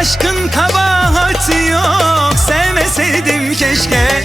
Aşkın kabahati yok. Sevmeseydim keşke.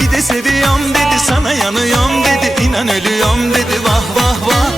Bir de seviyorum dedi sana yanıyorum dedi. İnan ölüyorum dedi vah vah vah.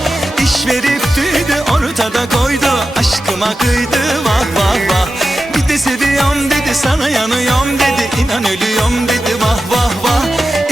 İş verip tüydü ortada koydu. Aşkıma kıydı vah vah vah. Bir de seviyorum dedi sana yanıyorum dedi. İnan ölüyorum dedi vah vah vah.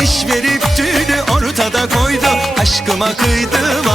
İş verip tüydü ortada koydu. Aşkıma kıydı vah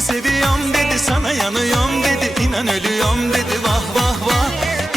De seviyorum dedi sana yanıyorum dedi inan ölüyorum dedi vah vah vah.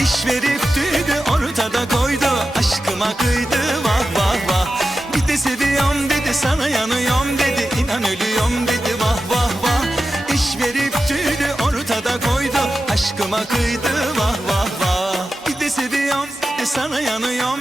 İş verip tüydü ortada koydu Aşkıma kıydı vah vah vah. Bir de seviyorum dedi sana yanıyorum dedi inan ölüyorum dedi vah vah vah. İş verip tüydü ortada koydu Aşkıma kıydı vah vah vah. Bir de seviyorum de sana yanıyorum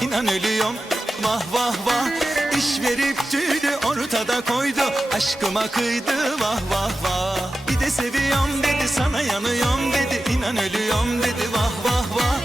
inan ölüyorum vah vah vah İş verip tüydü ortada koydu. Aşkıma kıydı vah vah vah. Bir de seviyorum dedi sana yanıyorum dedi. İnan ölüyorum dedi vah vah vah.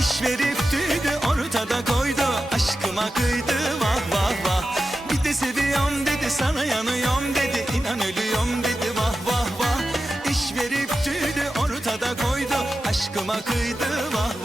İş verip tüydü ortada koydu. Aşkıma kıydı vah vah vah. Bir de seviyorum dedi sana yanıyorum dedi. İnan ölüyorum dedi vah vah vah. İş verip tüydü ortada koydu. Aşkıma kıydı vah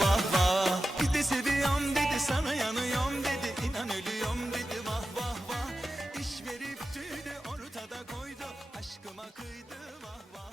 Aşkıma kıydım ah vah